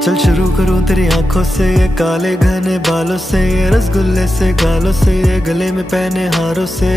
चल शुरू करूँ तेरी आँखों से ये काले घने बालों से, ये रसगुल्ले से, गालों से, ये गले में पहने हारों से।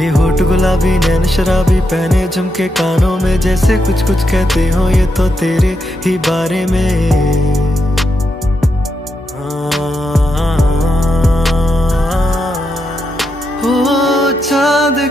ये होठ गुलाबी, नैन शराबी, पहने झुमके कानों में, जैसे कुछ कुछ कहते हो, ये तो तेरे ही बारे में।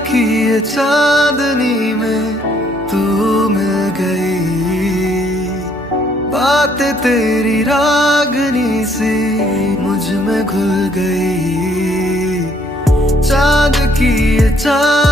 की ये चांदनी में तू मिल गई। बात तेरी रागनी सी मुझमें घुल गई। चाँद की ये चांदनी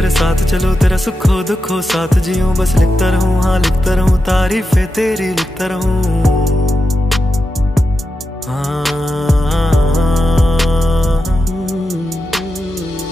तेरे साथ चलो, तेरा सुखो दुखो साथ जियो। बस लिखता रहूँ हाँ लिखता रहूँ, तारीफें तेरी लिखता रहूँ।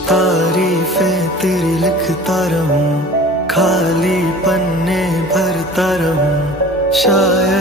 तारीफें तेरी लिखता रहूँ खाली पन्ने भरता रहूँ। शायर हूँ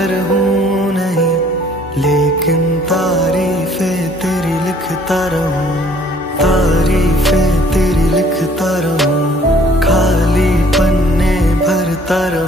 কারণ